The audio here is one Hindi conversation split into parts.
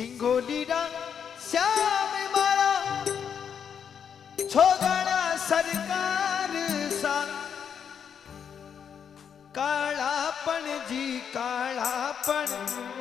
सिंगोलीरा श्याम मारा छोगणा सरकार सा। कालापन जी, कालापन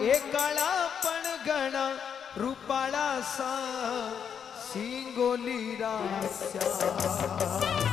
ए कालापन गणा रूपाला सा। सिंगोलीरा श्याम।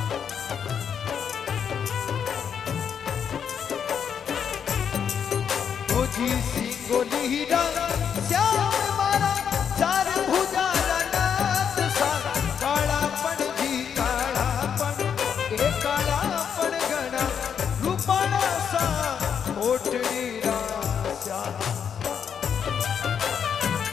जी सिंगोलीरा श्याम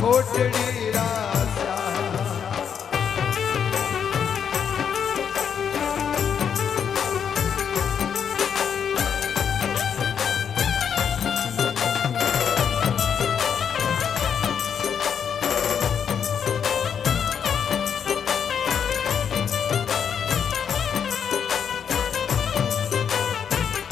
कोटडी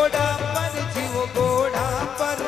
घोड़ा पर जीव घोड़ा पर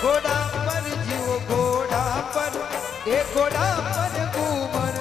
घोड़ा पर जीव घोड़ा पर हे घोड़ा पर घूमर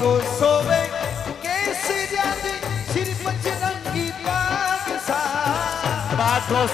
जो सोवे कैसे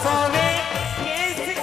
सोवे कैसे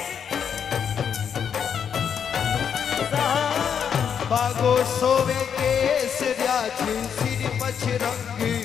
बागो सोवे कैसे जाते सिर बजरंगी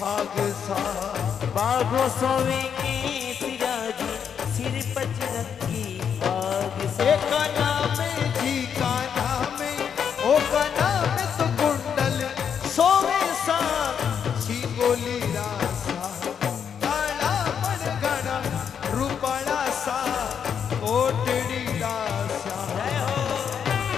भाग सा। बागो सोवे कैसे जाते सिर बजरंगी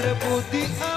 Sebuti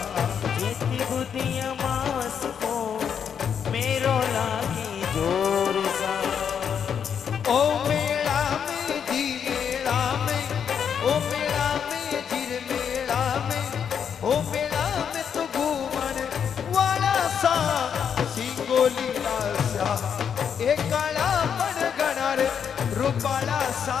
बड़ा सा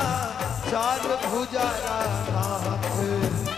चार भुजारा हाथ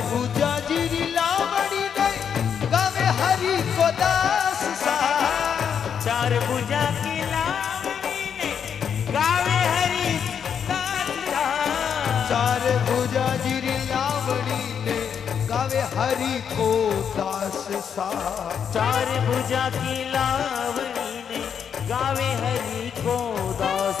राजा की लावणी ने गावे हरि को दास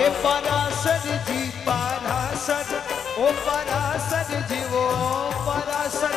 ए पराशर जी पराशर ओ पराशर जी वो पराशर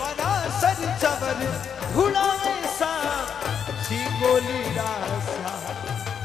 पराशर चबर घुड़ावे सा जी गोली रासा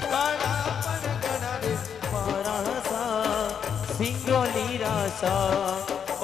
काड़ा पन गणा रे। परासा सिंगोली रासा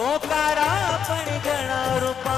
ओ कारा पण गणा रूपा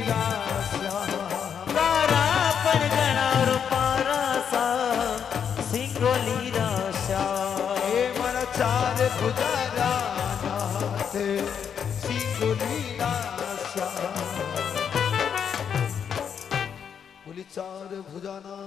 অজানা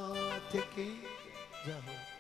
থেকে যা হোক